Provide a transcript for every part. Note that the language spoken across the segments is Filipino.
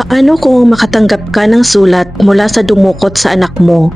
Paano kung makatanggap ka ng sulat mula sa dumukot sa anak mo?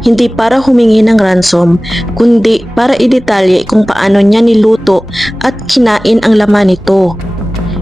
Hindi para humingi ng ransom, kundi para idetalye kung paano niya niluto at kinain ang laman nito.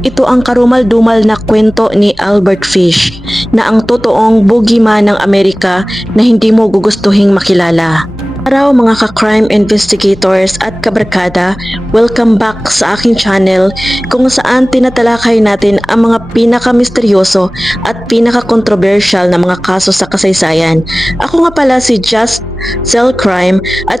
Ito ang karumal-dumal na kwento ni Albert Fish na ang totoong boogeyman ng Amerika na hindi mo gugustuhing makilala. Araw mga ka-crime investigators at kabarkada, welcome back sa aking channel kung saan tinatalakay natin ang mga pinaka-misteryoso at pinaka-controversial na mga kaso sa kasaysayan. Ako nga pala si Just Cell Crime at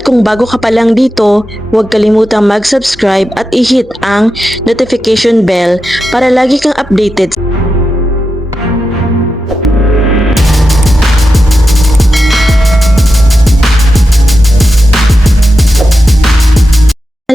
kung bago ka pa lang dito, huwag kalimutang mag-subscribe at i-hit ang notification bell para lagi kang updated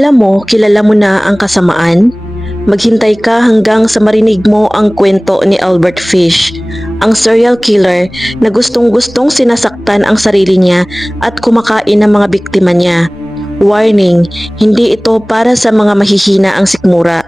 Alam mo, kilala mo na ang kasamaan? Maghintay ka hanggang sa marinig mo ang kwento ni Albert Fish, ang serial killer na gustong-gustong sinasaktan ang sarili niya at kumakain ng mga biktima niya. Warning, hindi ito para sa mga mahihina ang sikmura.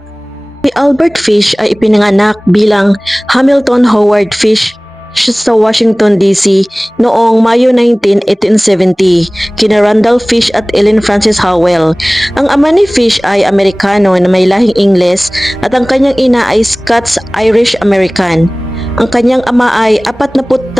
Si Albert Fish ay ipinanganak bilang Hamilton Howard Fish sa Washington DC noong Mayo 19, 1870 kina Randall Fish at Ellen Frances Howell. Ang ama ni Fish ay Amerikano na may lahing Ingles at ang kanyang ina ay Scots-Irish American. Ang kanyang ama ay 43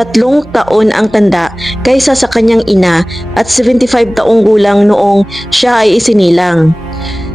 taon ang tanda kaysa sa kanyang ina at 75 taong gulang noong siya ay isinilang.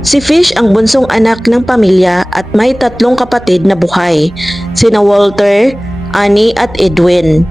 Si Fish ang bunsong anak ng pamilya at may tatlong kapatid na buhay, sina Walter, Annie at Edwin.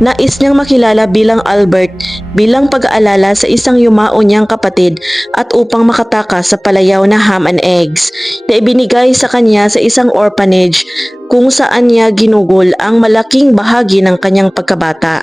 Nais niyang makilala bilang Albert bilang pag-aalala sa isang yumao niyang kapatid at upang makatakas sa palayaw na ham and eggs na ibinigay sa kanya sa isang orphanage kung saan niya ginugol ang malaking bahagi ng kanyang pagkabata.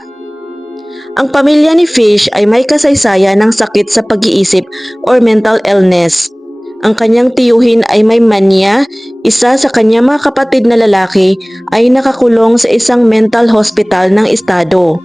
Ang pamilya ni Fish ay may kasaysayan ng sakit sa pag-iisip or mental illness. Ang kanyang tiyuhin ay may mania, isa sa kanyang mga kapatid na lalaki ay nakakulong sa isang mental hospital ng estado.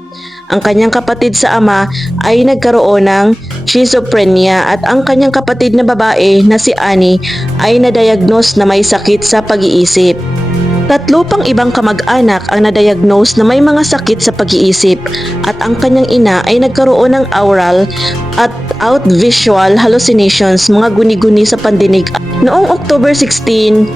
Ang kanyang kapatid sa ama ay nagkaroon ng schizophrenia at ang kanyang kapatid na babae na si Annie ay nadayagnos na may sakit sa pag-iisip. Tatlo pang ibang kamag-anak ang nadiagnose na may mga sakit sa pag-iisip at ang kanyang ina ay nagkaroon ng aural at out visual hallucinations mga guni-guni sa pandinig. Noong October 16,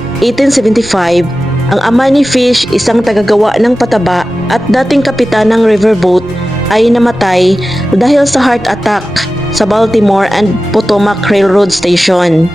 1875, ang ama ni Fish, isang tagagawa ng pataba at dating kapitan ng riverboat ay namatay dahil sa heart attack sa Baltimore and Potomac Railroad Station.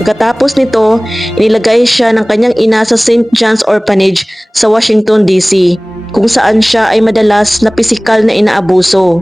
Pagkatapos nito, inilagay siya ng kanyang ina sa St. John's Orphanage sa Washington DC, kung saan siya ay madalas na pisikal na inaabuso.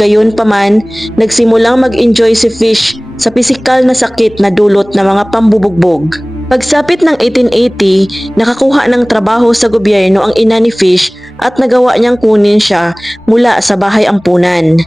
Gayon pa man, nagsimulang mag-enjoy si Fish sa pisikal na sakit na dulot ng mga pambubugbog. Pagsapit ng 1880, nakakuha ng trabaho sa gobyerno ang ina ni Fish at nagawa niyang kunin siya mula sa bahay ampunan.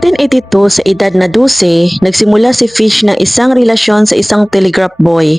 1982 sa edad na 12, nagsimula si Fish ng isang relasyon sa isang telegraph boy.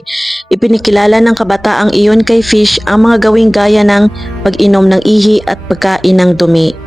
Ipinikilala ng kabataang iyon kay Fish ang mga gawing gaya ng pag-inom ng ihi at pagkain ng dumi.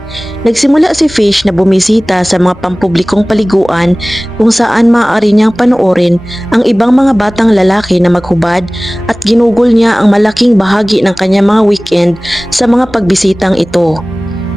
Nagsimula si Fish na bumisita sa mga pampublikong paliguan kung saan maaari niyang panoorin ang ibang mga batang lalaki na maghubad at ginugol niya ang malaking bahagi ng kanyang mga weekend sa mga pagbisitang ito.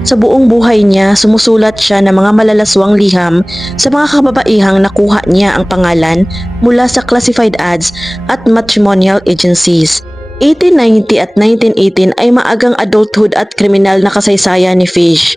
Sa buong buhay niya, sumusulat siya ng mga malalaswang liham sa mga kababaihang nakuha niya ang pangalan mula sa classified ads at matrimonial agencies. 1890 at 1918 ay maagang adulthood at kriminal na kasaysayan ni Fish.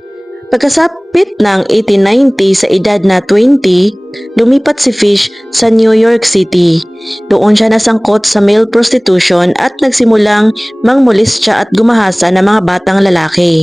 Pagkasapit ng 1890 sa edad na 20, lumipat si Fish sa New York City. Doon siya nasangkot sa male prostitution at nagsimulang mangmolestya at gumahasa ng mga batang lalaki.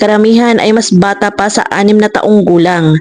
Karamihan ay mas bata pa sa anim na taong gulang.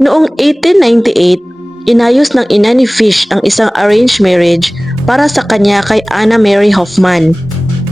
Noong 1898, inayos ng ina ni Fish ang isang arranged marriage para sa kanya kay Anna Mary Hoffman,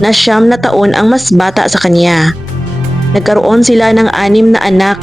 na siyam na taon ang mas bata sa kanya. Nagkaroon sila ng anim na anak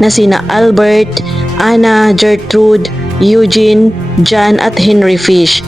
na sina Albert, Anna, Gertrude, Eugene, John at Henry Fish.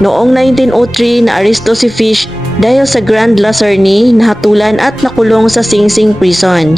Noong 1903 na aresto si Fish dahil sa Grand Lazarni nahatulan at nakulong sa Sing Sing Prison.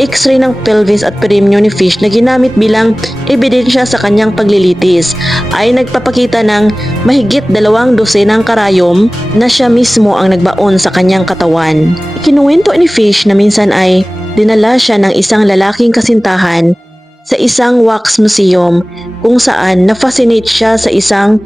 x-ray ng pelvis at perimyo ni Fish na ginamit bilang ebidensya sa kanyang paglilitis ay nagpapakita ng mahigit dalawang dosenang karayom na siya mismo ang nagbaon sa kanyang katawan. Ikinuwento ni Fish na minsan ay dinala siya ng isang lalaking kasintahan sa isang wax museum kung saan na-fascinate siya sa isang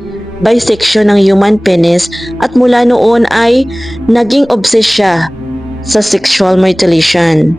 bisection ng human penis at mula noon ay naging obsessed siya sa sexual mutilation.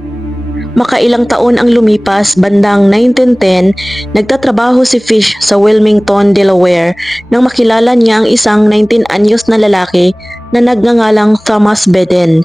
Makailang taon ang lumipas bandang 1910, nagtatrabaho si Fish sa Wilmington, Delaware nang makilala niya ang isang 19 anyos na lalaki na nagngangalang Thomas Beden.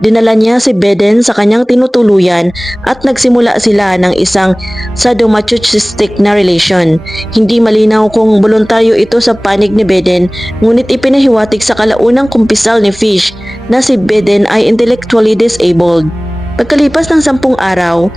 Dinala niya si Beden sa kanyang tinutuluyan at nagsimula sila ng isang sadomasochistic na relation. Hindi malinaw kung voluntaryo ito sa panig ni Beden ngunit ipinahiwatig sa kalaunang kumpisal ni Fish na si Beden ay intellectually disabled. Pagkalipas ng sampung araw,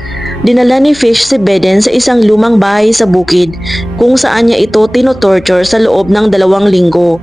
dinala ni Fish si Beden sa isang lumang bahay sa bukid kung saan niya ito tinotorture sa loob ng dalawang linggo.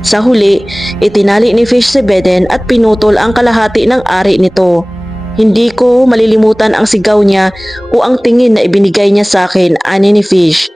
Sa huli, itinali ni Fish si Beden at pinutol ang kalahati ng ari nito. Hindi ko malilimutan ang sigaw niya o ang tingin na ibinigay niya sa akin, ani ni Fish.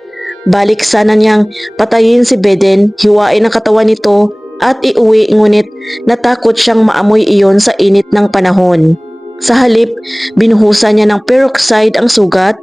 Balik sana niyang patayin si Beden, hiwain ang katawan nito at iuwi ngunit natakot siyang maamoy iyon sa init ng panahon. Sa halip, binuhusan niya ng peroxide ang sugat,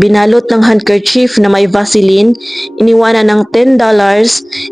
binalot ng handkerchief na may Vaseline, iniwanan ng $10,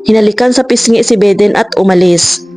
hinalikan sa pisngi si Beden at umalis.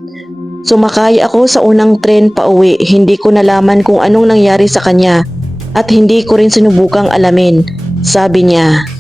Sumakay ako sa unang tren pa uwi, hindi ko nalaman kung anong nangyari sa kanya at hindi ko rin sinubukang alamin, sabi niya.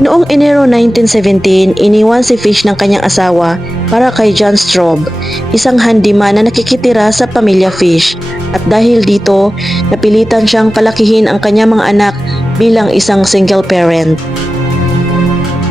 Noong Enero 1917, iniwan si Fish ng kanyang asawa para kay John Straub, isang handyman na nakikitira sa pamilya Fish. At dahil dito, napilitan siyang palakihin ang kanyang mga anak bilang isang single parent.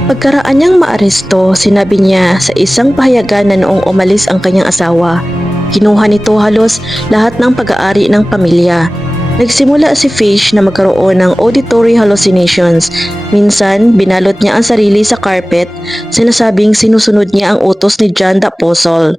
Pagkaraan niyang maaresto, sinabi niya sa isang pahayagan na noong umalis ang kanyang asawa. Kinuha nito halos lahat ng pag-aari ng pamilya. Nagsimula si Fish na magkaroon ng auditory hallucinations. Minsan, binalot niya ang sarili sa carpet, sinasabing sinusunod niya ang utos ni John the Apostle.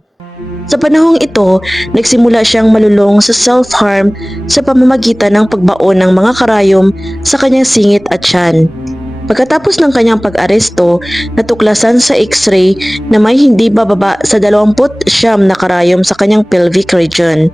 Sa panahong ito, nagsimula siyang malulong sa self-harm sa pamamagitan ng pagbaon ng mga karayom sa kanyang singit at tiyan. Pagkatapos ng kanyang pag-aresto, natuklasan sa x-ray na may hindi bababa sa 20 siyam na karayom sa kanyang pelvic region.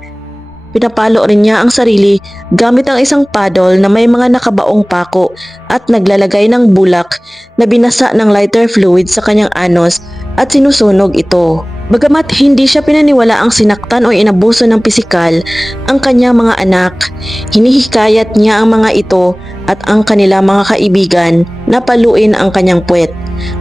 Pinapalo rin niya ang sarili gamit ang isang paddle na may mga nakabaong pako at naglalagay ng bulak na binasa ng lighter fluid sa kanyang anos at sinusunog ito. Bagamat hindi siya pinaniwala ang sinaktan o inabuso ng pisikal ang kanyang mga anak, hinihikayat niya ang mga ito at ang kanila mga kaibigan na paluin ang kanyang puwet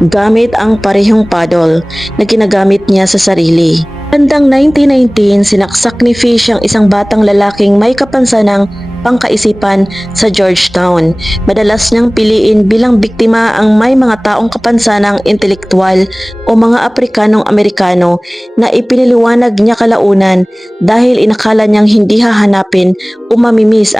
gamit ang parehong paddle na ginagamit niya sa sarili. Bandang 1919, sinaksak ni Fish ang isang batang lalaking may kapansanang pangkaisipan sa Georgetown. Madalas niyang piliin bilang biktima ang may mga taong kapansanang intelektual o mga Aprikanong Amerikano na ipiniliwanag niya kalaunan dahil inakala niyang hindi hahanapin o mamimiss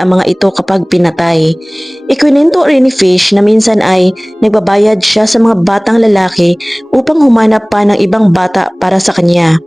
ang mga ito kapag pinatay. Ikwinento rin ni Fish na minsan ay nagbabayad siya sa mga batang lalaki upang humanap pa ng ibang bata para sa kanya.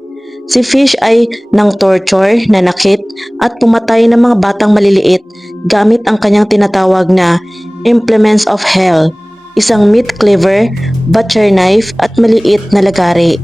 Si Fish ay nang torture, nanakit at pumatay ng mga batang maliliit gamit ang kanyang tinatawag na implements of hell, isang meat cleaver, butcher knife at maliit na lagari.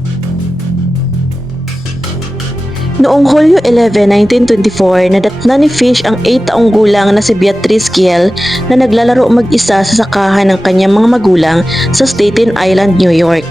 Noong Hulyo 11, 1924, nadatna ni Fish ang 8 taong gulang na si Beatrice Kiel na naglalaro mag-isa sa sakahan ng kanyang mga magulang sa Staten Island, New York.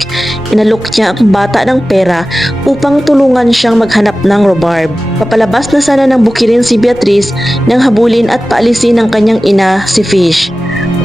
Inalok niya ang bata ng pera upang tulungan siyang maghanap ng rhubarb. Papalabas na sana ng bukirin si Beatrice nang habulin at paalisin ng kanyang ina si Fish.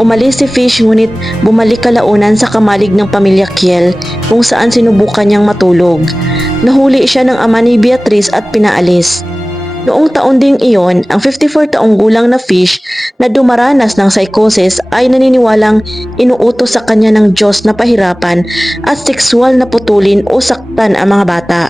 Umalis si Fish ngunit bumalik kalaunan sa kamalig ng pamilya Kiel kung saan sinubukan niyang matulog. Nahuli siya ng ama ni Beatrice at pinaalis. Noong taon ding iyon, ang 54 taong gulang na Fish na dumaranas ng psychosis ay naniniwalang inuutos sa kanya ng Diyos na pahirapan at sexual na putulin o saktan ang mga bata.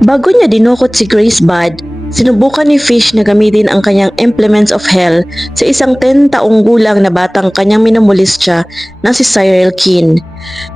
Bago niya dinukot si Grace Budd, sinubukan ni Fish na gamitin ang kanyang implements of hell sa isang 10 taong gulang na batang kanyang minamulis siya na si Cyril Keane.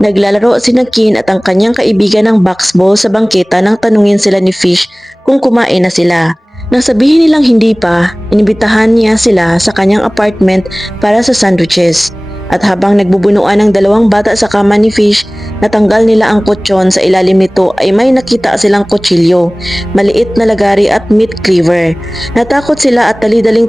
Naglalaro si Keane at ang kanyang kaibigan ng boxball sa bangketa nang tanungin sila ni Fish kung kumain na sila. Nang sabihin nilang hindi pa, inibitahan niya sila sa kanyang apartment para sa sandwiches. At habang nagbubunuan ng dalawang bata sa kama ni Fish, natanggal nila ang kutsyon sa ilalim nito ay may nakita silang kutsilyo, maliit na lagari at meat cleaver. Natakot sila at dali-daling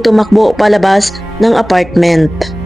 tumakbo palabas ng apartment.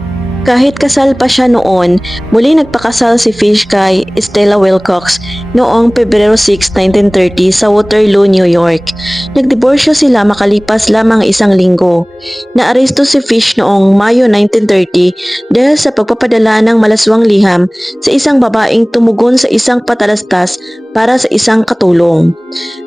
Kahit kasal pa siya noon, muli nagpakasal si Fish kay Stella Wilcox noong Pebrero 6, 1930 sa Waterloo, New York. Nagdiborsyo sila makalipas lamang isang linggo. Naaresto si Fish noong Mayo 1930 dahil sa pagpapadala ng malaswang liham sa isang babaeng tumugon sa isang patalastas para sa isang katulong.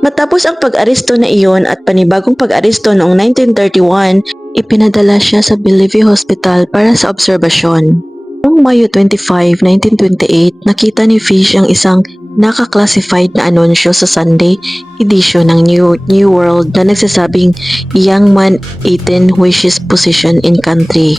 Matapos ang pag-aresto na iyon at panibagong pag-aresto noong 1931, ipinadala siya sa Bellevue Hospital para sa obserbasyon. Noong Mayo 25, 1928, nakita ni Fish ang isang naka-classified na anunsyo sa Sunday edition ng New, New World na nagsasabing Young Man 18 wishes position in country.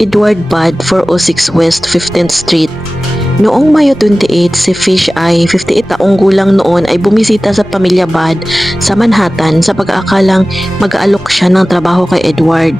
Edward Budd, 406 West 15th Street. Noong Mayo 28, si Fish ay 58 taong gulang noon ay bumisita sa pamilya Budd sa Manhattan sa pag-aakalang mag-aalok siya ng trabaho kay Edward.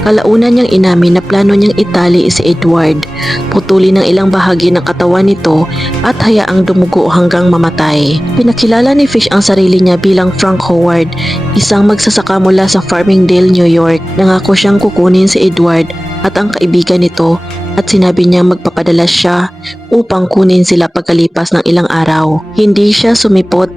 Kalaunan niyang inamin na plano niyang itali si Edward, putulin ng ilang bahagi ng katawan nito at hayaang dumugo hanggang mamatay. Pinakilala ni Fish ang sarili niya bilang Frank Howard, isang magsasaka mula sa Farmingdale, New York. Nangako siyang kukunin si Edward at ang kaibigan nito at sinabi niya magpapadala siya upang kunin sila pagkalipas ng ilang araw. Hindi siya sumipot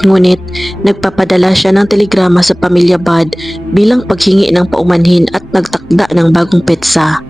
ngunit nagpapadala siya ng telegrama sa pamilya Bud bilang paghingi ng paumanhin at nagtakda ng bagong petsa.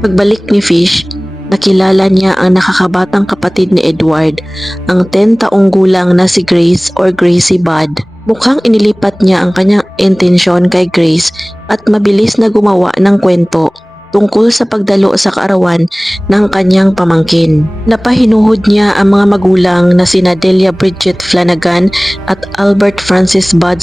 Pagbalik ni Fish, nakilala niya ang nakakabatang kapatid ni Edward, ang 10 taong gulang na si Grace or Gracie Bud. Mukhang inilipat niya ang kanyang intensyon kay Grace at mabilis na gumawa ng kwento tungkol sa pagdalo sa kaarawan ng kanyang pamangkin. Napahinuhod niya ang mga magulang na sina Delia Bridget Flanagan at Albert Francis Budd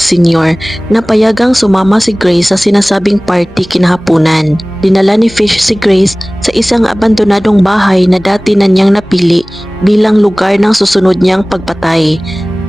Sr. na payagang sumama si Grace sa sinasabing party kinahapunan. Dinala ni Fish si Grace sa isang abandonadong bahay na dati na niyang napili bilang lugar ng susunod niyang pagpatay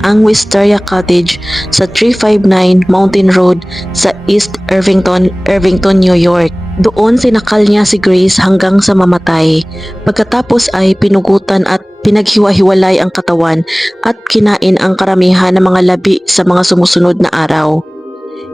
ang Wisteria Cottage sa 359 Mountain Road sa East Irvington, Irvington, New York. Doon sinakal niya si Grace hanggang sa mamatay. Pagkatapos ay pinugutan at pinaghiwa-hiwalay ang katawan at kinain ang karamihan ng mga labi sa mga sumusunod na araw.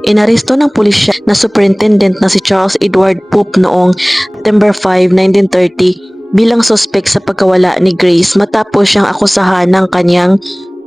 Inaresto ng pulisya na superintendent na si Charles Edward Pope noong September 5, 1930 bilang sospek sa pagkawala ni Grace matapos siyang akusahan ng kanyang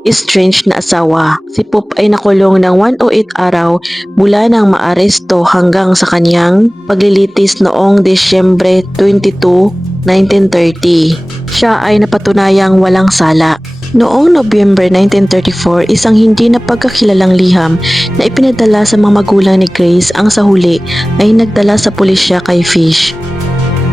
estranged na asawa. Si Pope ay nakulong ng 108 araw mula nang maaresto hanggang sa kanyang paglilitis noong Desyembre 22, 1930. Siya ay napatunayang walang sala. Noong Nobyembre 1934, isang hindi napagkakilalang liham na ipinadala sa mga magulang ni Grace ang sa huli ay nagdala sa pulisya kay Fish.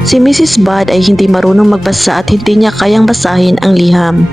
Si Mrs. Budd ay hindi marunong magbasa at hindi niya kayang basahin ang liham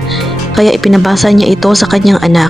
kaya ipinabasa niya ito sa kanyang anak.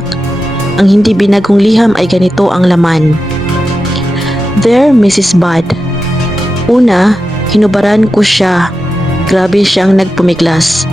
Ang hindi binagong liham ay ganito ang laman. There, Mrs. Budd. Una, hinubaran ko siya. Grabe siyang nagpumiglas.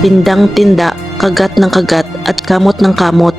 Tindang-tinda, kagat ng kagat at kamot ng kamot.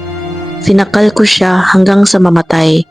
Sinakal ko siya hanggang sa mamatay.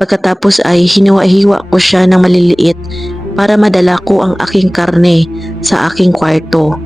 Pagkatapos ay hiniwa-hiwa ko siya ng maliliit para madala ko ang aking karne sa aking kwarto.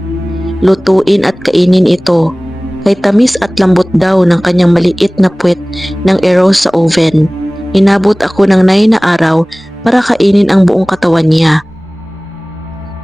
Lutuin at kainin ito kay tamis at lambot daw ng kanyang maliit na puwet ng arrow sa oven. Inabot ako ng nay na araw para kainin ang buong katawan niya.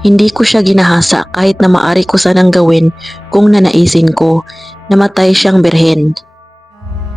Hindi ko siya ginahasa kahit na maari ko sanang gawin kung nanaisin ko. Namatay siyang berhen.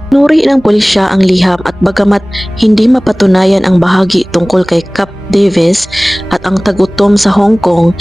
Nuri ng pulisya ang liham at bagamat hindi mapatunayan ang bahagi tungkol kay Cap Davis at ang tagutom sa Hong Kong,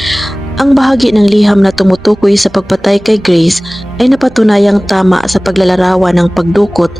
ang bahagi ng liham na tumutukoy sa pagpatay kay Grace ay napatunayang tama sa paglalarawan ng pagdukot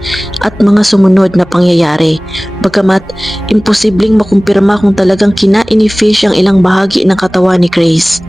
at mga sumunod na pangyayari. Bagamat imposibleng makumpirma kung talagang kinain ang ilang bahagi ng katawan ni Grace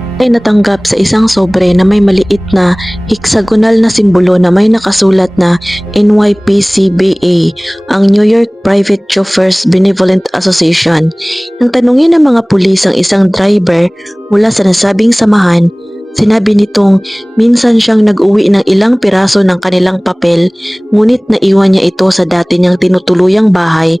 ay natanggap sa isang sobre na may maliit na hexagonal na simbolo na may nakasulat na NYPCBA, ang New York Private Chauffeurs Benevolent Association. Nang tanungin ng mga pulis ang isang driver mula sa nasabing samahan, Sinabi nitong minsan siyang nag-uwi ng ilang piraso ng kanilang papel ngunit naiwan niya ito sa dati niyang tinutuluyang bahay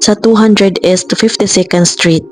sa 200S to 52nd Street.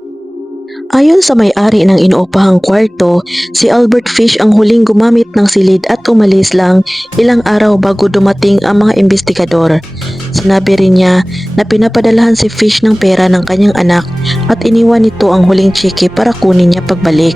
Ayon sa may-ari ng inuupahang kwarto, si Albert Fish ang huling gumamit ng silid at umalis lang ilang araw bago dumating ang mga investigador. Sinabi rin niya na pinapadalahan si Fish ng pera ng kanyang anak at iniwan nito ang huling tsike para kunin niya pagbalik.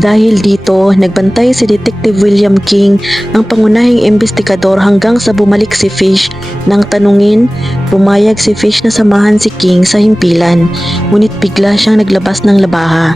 Dahil dito, nagbantay si Detective William King ang pangunahing investigador hanggang sa bumalik si Fish nang tanungin, pumayag si Fish na samahan si King sa himpilan, ngunit bigla siyang naglabas ng labaha.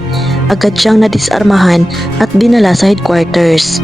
Agad siyang nadisarmahan at dinala sa headquarters.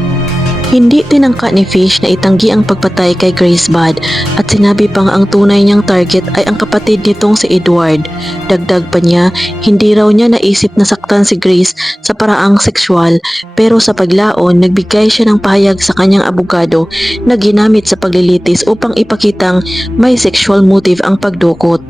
Hindi tinangka ni Fish na itanggi ang pagpatay kay Grace Bud at sinabi pang ang tunay niyang target ay ang kapatid nitong si Edward. Dagdag pa niya, hindi raw niya naisip na saktan si Grace sa paraang sexual pero sa paglaon nagbigay siya ng pahayag sa kanyang abogado na ginamit sa paglilitis upang ipakitang may sexual motive ang pagdukot.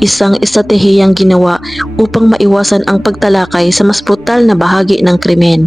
Isang estratehiyang ginawa upang maiwasan ang pagtalakay sa mas brutal na bahagi ng krimen.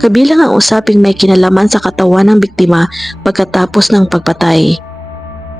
Kabilang ang usaping may kinalaman sa katawan ng biktima pagkatapos ng pagpatay.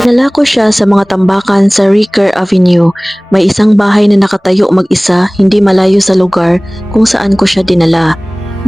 Dinala ko siya sa mga tambakan sa Ricker Avenue. May isang bahay na nakatayo mag-isa hindi malayo sa lugar kung saan ko siya dinala.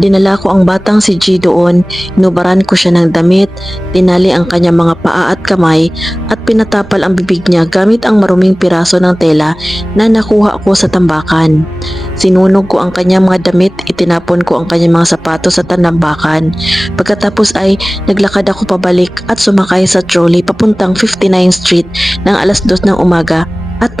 Dinala ko ang batang si G doon, inubaran ko siya ng damit, tinali ang kanyang mga paa at kamay at pinatapal ang bibig niya gamit ang maruming piraso ng tela na nakuha ko sa tambakan. Sinunog ko ang kanyang mga damit, itinapon ko ang kanyang mga sapatos sa tambakan. Pagkatapos ay naglakad ako pabalik at sumakay sa trolley papuntang 59th Street ng alas 2 ng umaga at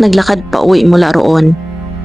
naglakad pa uwi mula roon.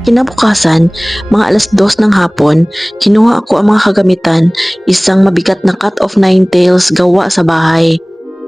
Kinabukasan, mga alas dos ng hapon, kinuha ako ang mga kagamitan, isang mabigat na cut of nine tails gawa sa bahay.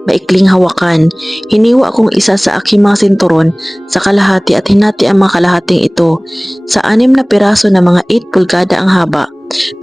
Maikling hawakan, hiniwa kong isa sa aking mga sinturon sa kalahati at hinati ang mga kalahating ito. Sa anim na piraso na mga 8 pulgada ang haba,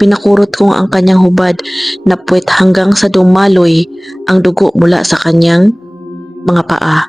pinakurot kong ang kanyang hubad na puwet hanggang sa dumaloy ang dugo mula sa kanyang mga paa.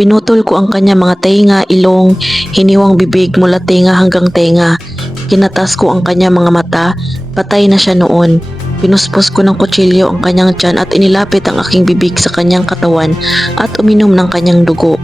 Pinutol ko ang kanya mga tenga, ilong, hiniwang bibig mula tenga hanggang tenga. Kinatas ko ang kanya mga mata, patay na siya noon. Pinuspos ko ng kutsilyo ang kanyang tiyan at inilapit ang aking bibig sa kanyang katawan at uminom ng kanyang dugo.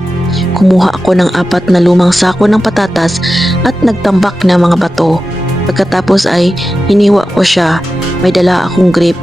Kumuha ako ng apat na lumang sako ng patatas at nagtambak ng mga bato. Pagkatapos ay hiniwa ko siya. May dala akong grip.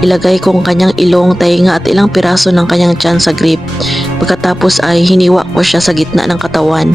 Ilagay ko ang kanyang ilong, tainga at ilang piraso ng kanyang tiyan sa grip. Pagkatapos ay hiniwa ko siya sa gitna ng katawan.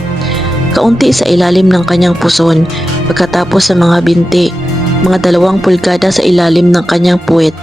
Kaunti sa ilalim ng kanyang puson. Pagkatapos sa mga binti, mga dalawang pulgada sa ilalim ng kanyang puwet.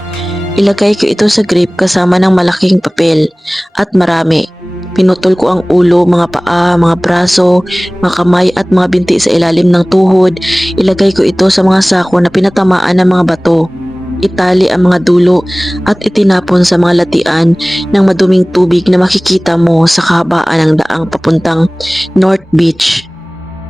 Ilagay ko ito sa grip kasama ng malaking papel at marami. Pinutol ko ang ulo, mga paa, mga braso, mga kamay at mga binti sa ilalim ng tuhod. Ilagay ko ito sa mga sako na pinatamaan ng mga bato. Itali ang mga dulo at itinapon sa mga latian ng maduming tubig na makikita mo sa kahabaan ng daang papuntang North Beach.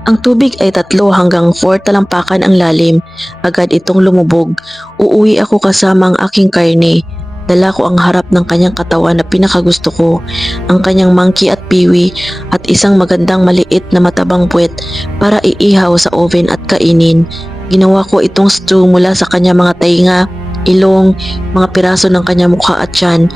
Ang tubig ay tatlo hanggang 4 talampakan ang lalim. Agad itong lumubog. Uuwi ako kasama ang aking karne. Dala ko ang harap ng kanyang katawan na pinakagusto ko, ang kanyang monkey at piwi at isang magandang maliit na matabang puwet para iihaw sa oven at kainin. Ginawa ko itong stew mula sa kanyang mga tainga, ilong, mga piraso ng kanyang mukha at tiyan.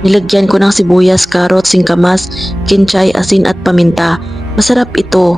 Nilagyan ko ng sibuyas, karot, singkamas, kinchay, asin at paminta. Masarap ito.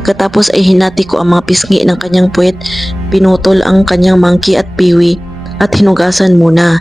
Pagkatapos ay hinati ko ang mga pisngi ng kanyang puwet, pinutol ang kanyang monkey at piwi at hinugasan muna.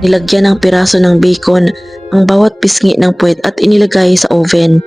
Nilagyan ng piraso ng bacon ang bawat pisngi ng puwet at inilagay sa oven.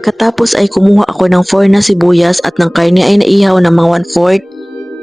Pagkatapos ay kumuha ako ng 4 na sibuyas at ng karne ay naihaw ng mga 1/4.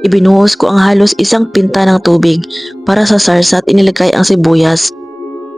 Ibinuhos ko ang halos isang pinta ng tubig para sa sarsa at inilagay ang sibuyas.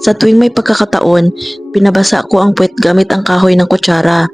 Sa tuwing may pagkakataon, pinabasa ko ang puwet gamit ang kahoy ng kutsara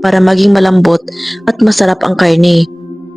para maging malambot at masarap ang karne.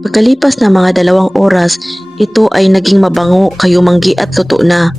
Pagkalipas ng mga dalawang oras, ito ay naging mabango, kayumanggi at luto na.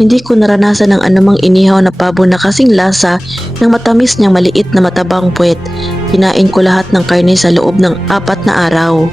Hindi ko naranasan ng anumang inihaw na pabo na kasing lasa ng matamis niyang maliit na matabang puwet. Kinain ko lahat ng karne sa loob ng apat na araw.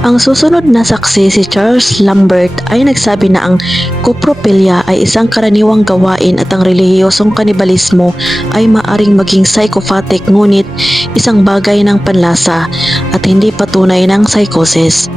Ang susunod na saksi si Charles Lambert ay nagsabi na ang kopropilya ay isang karaniwang gawain at ang relihiyosong kanibalismo ay maaring maging psychopathic ngunit isang bagay ng panlasa. at hindi patunay ng psychosis.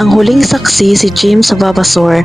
Ang huling saksi si James Vavasor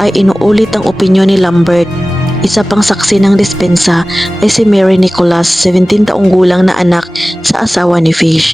ay inuulit ang opinyon ni Lambert. Isa pang saksi ng dispensa ay si Mary Nicholas, 17 taong gulang na anak sa asawa ni Fish.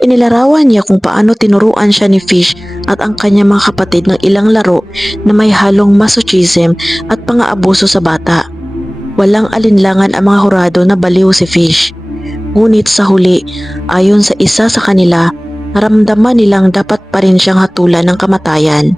Inilarawan niya kung paano tinuruan siya ni Fish at ang kanyang mga kapatid ng ilang laro na may halong masochism at pang-aabuso sa bata. Walang alinlangan ang mga hurado na baliw si Fish. Ngunit sa huli, ayon sa isa sa kanila, naramdaman nilang dapat pa rin siyang hatulan ng kamatayan.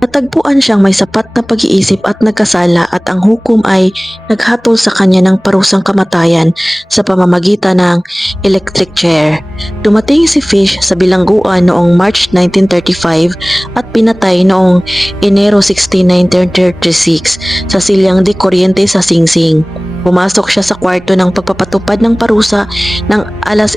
Natagpuan siyang may sapat na pag-iisip at nagkasala at ang hukom ay naghatol sa kanya ng parusang kamatayan sa pamamagitan ng electric chair. Dumating si Fish sa bilangguan noong March 1935 at pinatay noong Enero 16, 1936 sa silyang de Corriente sa Sing Sing. Pumasok siya sa kwarto ng pagpapatupad ng parusa ng alas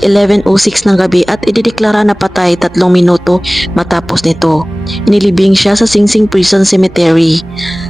11.06 ng gabi at idideklara na patay tatlong minuto matapos nito. Inilibing siya sa Sing Sing Prison Cemetery.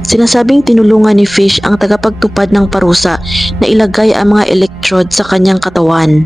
Sinasabing tinulungan ni Fish ang tagapagtupad ng parusa na ilagay ang mga electrode sa kanyang katawan.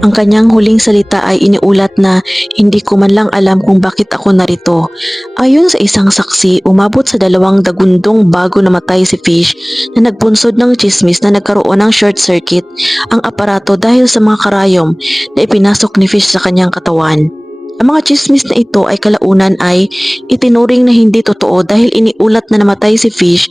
Ang kanyang huling salita ay iniulat na hindi ko man lang alam kung bakit ako narito. Ayon sa isang saksi, umabot sa dalawang dagundong bago namatay si Fish na nagpunsod ng chismis na nagkaroon ng short circuit ang aparato dahil sa mga karayom na ipinasok ni Fish sa kanyang katawan. Ang mga chismis na ito ay kalaunan ay itinuring na hindi totoo dahil iniulat na namatay si Fish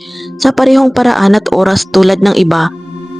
sa parehong paraan at oras tulad ng iba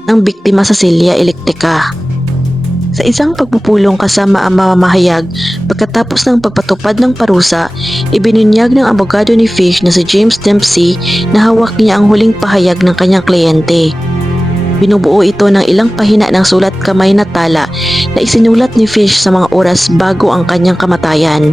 ng biktima sa silya elektrika. Sa isang pagpupulong kasama ang mamamahayag, pagkatapos ng pagpatupad ng parusa, ibinunyag ng abogado ni Fish na si James Dempsey na hawak niya ang huling pahayag ng kanyang kliyente. Binubuo ito ng ilang pahina ng sulat kamay na tala na isinulat ni Fish sa mga oras bago ang kanyang kamatayan.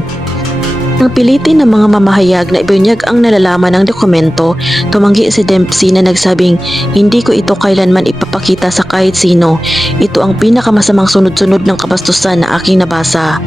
Nang pilitin ng mga mamahayag na ibinunyag ang nalalaman ng dokumento, tumanggi si Dempsey na nagsabing, hindi ko ito kailanman ipapakita sa kahit sino. Ito ang pinakamasamang sunod-sunod ng kabastusan na aking nabasa.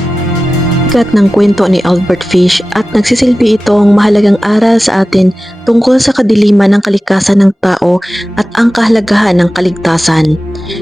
Sikat ng kwento ni Albert Fish at nagsisilbi itong mahalagang aral sa atin tungkol sa kadiliman ng kalikasan ng tao at ang kahalagahan ng kaligtasan.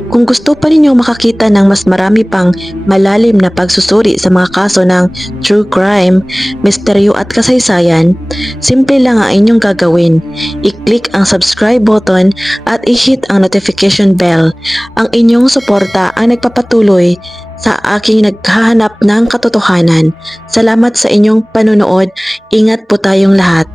Kung gusto pa ninyo makakita ng mas marami pang malalim na pagsusuri sa mga kaso ng true crime, misteryo at kasaysayan, simple lang ang inyong gagawin. I-click ang subscribe button at i-hit ang notification bell. Ang inyong suporta ang nagpapatuloy sa aking naghahanap ng katotohanan. Salamat sa inyong panonood. Ingat po tayong lahat.